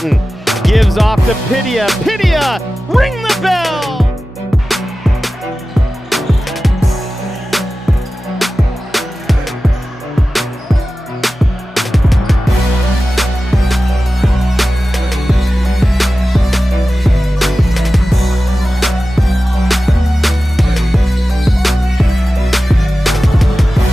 Gives off to Pitya. Pitya, ring